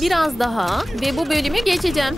Biraz daha ve bu bölümü geçeceğim.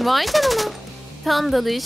Vay canına. Tam dalış.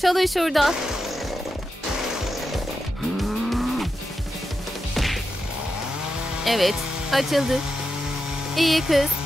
Çalış şurada. Evet, açıldı. İyi kız.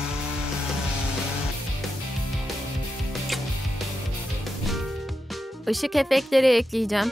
Işık efektleri ekleyeceğim.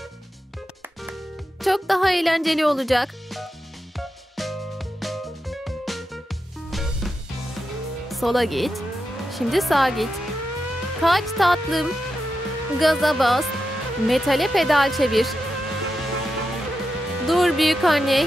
Çok daha eğlenceli olacak. Sola git. Şimdi sağa git. Kaç tatlım. Gaza bas. Metale pedal çevir. Dur büyük anne.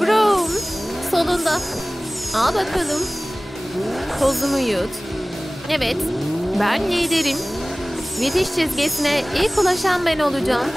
Broom. Solunda. Al bakalım. Tozumu yut. Evet. Ben liderim. Bitiş çizgisine ilk ulaşan ben olacağım.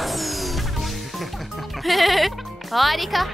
Harika.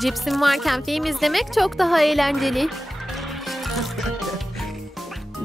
Cipsim varken film izlemek çok daha eğlenceli.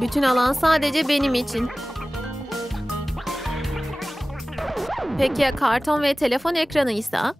Bütün alan sadece benim için. Peki ya karton ve telefon ekranıysa?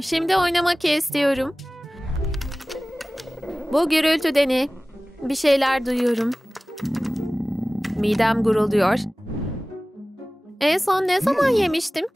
Şimdi oynamak istiyorum. Bu gürültü de ne? Bir şeyler duyuyorum. Midem gurulduyor. En son ne zaman yemiştim?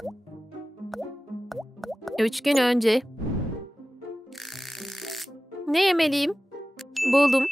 Üç gün önce. Ne yemeliyim? Buldum.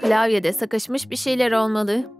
Klavyede sıkışmış bir şeyler olmalı.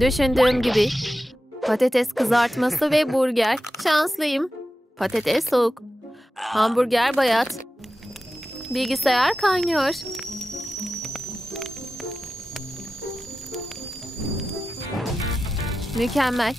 Düşündüğüm gibi. Patates kızartması ve burger. Şanslıyım. Patates soğuk. Hamburger bayat. Bilgisayar kaynıyor. Mükemmel.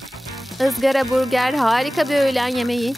Izgara burger harika bir öğlen yemeği.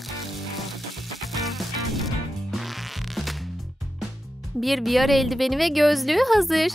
Bir VR eldiveni ve gözlüğü hazır.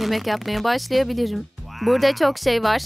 Yemek yapmaya başlayabilirim. Burada çok şey var.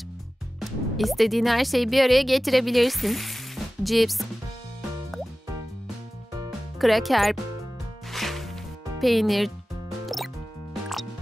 İstediğin her şeyi bir araya getirebilirsin. Cips, kraker, peynir,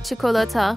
çikolata,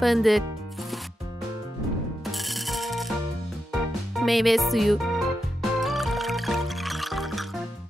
fındık, meyve suyu.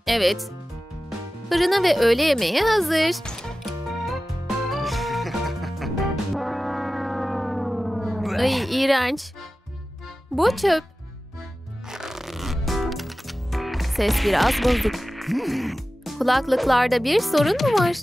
Evet. Fırına ve öğle yemeği hazır. Ay iğrenç. Bu çöp. Ses biraz bozuk. Kulaklıklarda bir sorun mu var?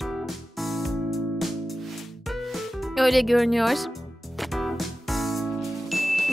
Öyle görünüyor.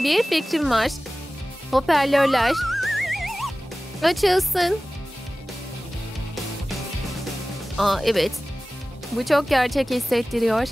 Bir fikrim var. Hoparlörler. Açılsın. Aa evet. Bu çok gerçek hissettiriyor.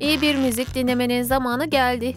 İyi bir müzik dinlemenin zamanı geldi.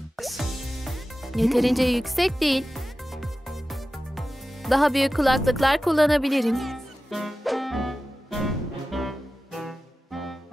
Yeterince yüksek değil. Daha büyük kulaklıklar kullanabilirim.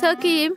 Takayım.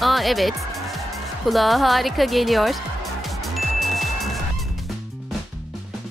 Aa evet. Kulağa harika geliyor.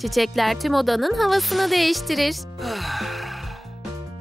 Çiçekler tüm odanın havasını değiştirir.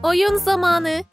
Oyun zamanı.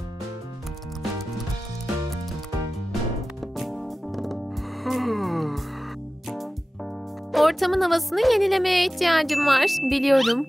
Ortamın havasını yenilemeye ihtiyacım var. Biliyorum.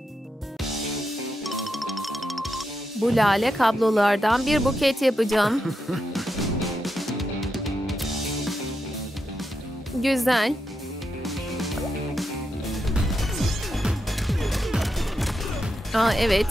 Bu lale kablolardan bir buket yapacağım. Güzel. Aa evet.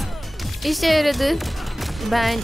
İşe yaradı. Ben...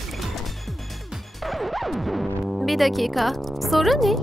Bir dakika. Sorun ne?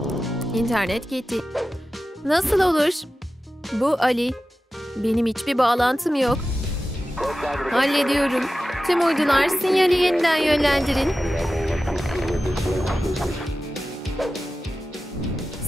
İnternet gitti. Nasıl olur? Bu Ali. Benim hiçbir bağlantım yok. Hallediyorum. Tüm uydular sinyali yeniden yönlendirin.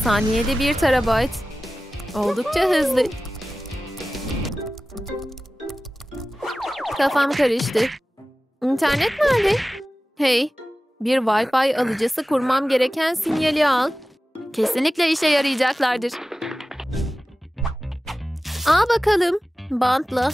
Saniyede bir terabayt. Oldukça hızlı. Kafam karıştı. İnternet nerede? Hey, bir Wi-Fi alıcısı kurmam gereken sinyali al. Kesinlikle işe yarayacaklardır. Al bakalım. Bantla.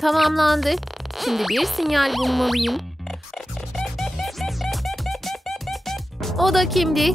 Tamamlandı. Şimdi bir sinyal bulmalıyım. O da kimdi?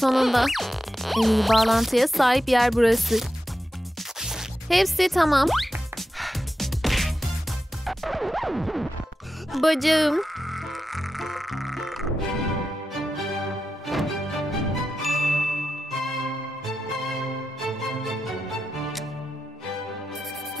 Sonunda en iyi bağlantıya sahip yer burası. Hepsi tamam. Bacağım.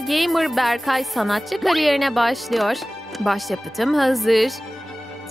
Gamer Berkay sanatçı kariyerine başlıyor. Başyapıtım hazır.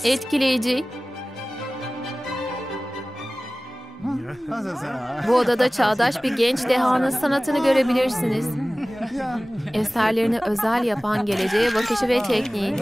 Etkileyici. Bu odada çağdaş bir genç dehanın sanatını görebilirsiniz. Eserlerini özel yapan geleceğe bakışı ve tekniği.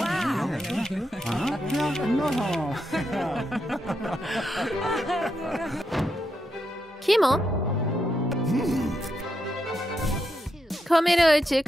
Kim o? Kamera açık.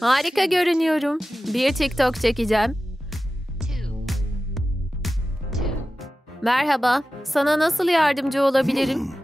Harika görünüyorum. Bir TikTok çekeceğim. Merhaba. Sana nasıl yardımcı olabilirim?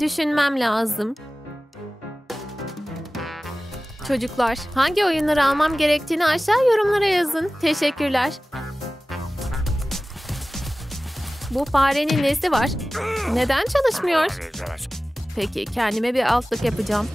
Düşünmem lazım. Çocuklar, hangi oyunları almam gerektiğini aşağı yorumlara yazın. Teşekkürler. Bu farenin nesi var? Neden çalışmıyor? Peki, kendime bir altlık yapacağım.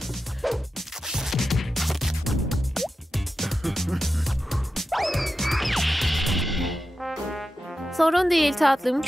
Sorun değil tatlım.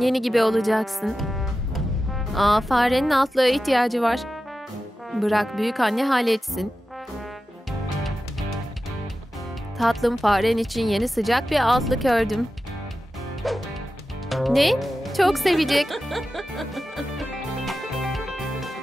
Yeni gibi olacaksın. Aa, farenin altlığa ihtiyacı var. Bırak büyük anne halletsin. Tatlım faren için yeni sıcak bir altlık ördüm. Ne? Çok sevecek.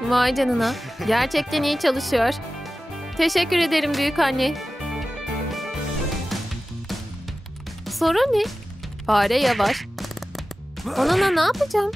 Vay canına. Gerçekten iyi çalışıyor. Teşekkür ederim büyük anne. Sorun ne? Fare yavaş. Onunla ne yapacağım?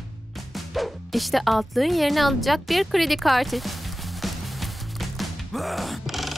İşte altlığın yerini alacak bir kredi kartı.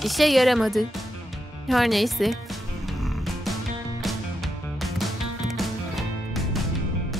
İşe yaramadı. Her neyse.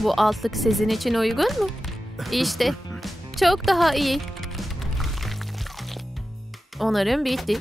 Bu altlık sizin için uygun mu? İşte. Çok daha iyi. Onarım bitti.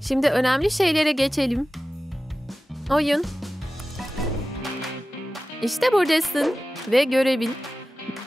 Şimdi önemli şeylere geçelim. Oyun. İşte buradasın ve görevin.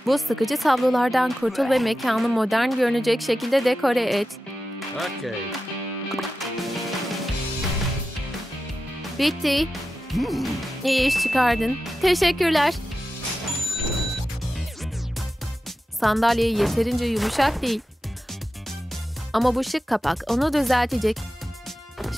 Bu sıkıcı tablolardan kurtul ve mekanı modern görünecek şekilde dekore et. Okay. Bitti. İyi iş çıkardın. Teşekkürler. Sandalye yeterince yumuşak değil. Ama bu şık kapak onu düzeltecek.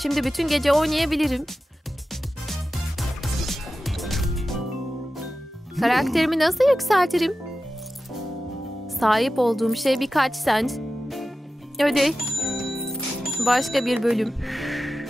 Şimdi bütün gece oynayabilirim. Karakterimi nasıl yükseltirim? Sahip olduğum şey birkaç sent. Öde. Başka bir bölüm.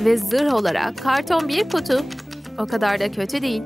Ve zırh olarak karton bir kutu. O kadar da kötü değil.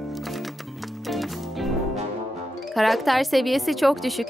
Karakter seviyesi çok düşük.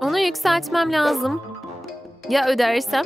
Onu yükseltmem lazım. Ya ödersem?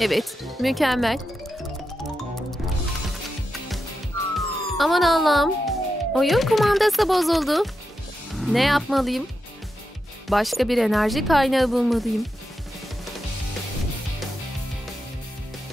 Evet, mükemmel. Aman Allah'ım. Oyun kumandası bozuldu. Ne yapmalıyım? Başka bir enerji kaynağı bulmalıyım.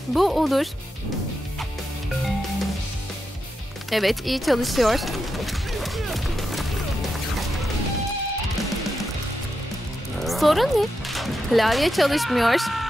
Bu olur. Evet, iyi çalışıyor. Sorun ne? Klavye çalışmıyor.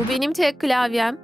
Bu benim tek klavyem.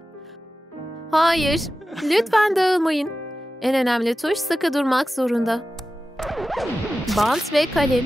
Hayır, lütfen dağılmayın. En önemli tuş sıkı durmak zorunda. Bant ve kalem.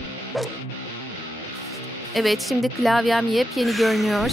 Evet, şimdi klavyem yepyeni görünüyor.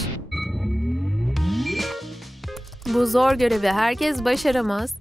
Bu zor görevi herkes başaramaz.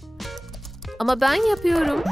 Ama ben yapıyorum.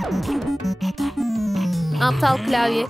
Aptal klavye.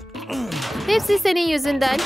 Hepsi senin yüzünden.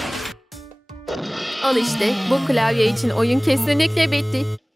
Al işte bu klavye için oyun kesinlikle bitti.